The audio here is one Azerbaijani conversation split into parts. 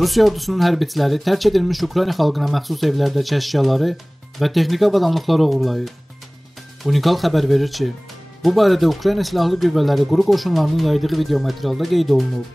Rusiya ordusunun hərbiçiləri tərk edilmiş Ukrayna xalqına məxsus evlərdəki əşyaları və texniki avadanlıqları oğurlayır. Unikal xəbər verir ki, bu barədə Ukrayna Silahlı Qüvvələri quru qoşunlarının yaydığı video materialda qeyd olunub.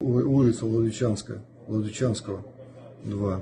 У- улица Владичанская, Владичанского, 2.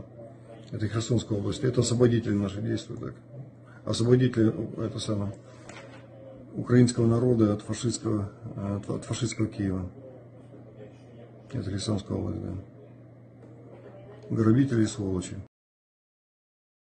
Это Херсонская область. Это освободители наши действуют так. Освободители, это самое, украинского народа от фашистского, от, от фашистского Киева. Это Херсонская область, да. Грабители и сволочи.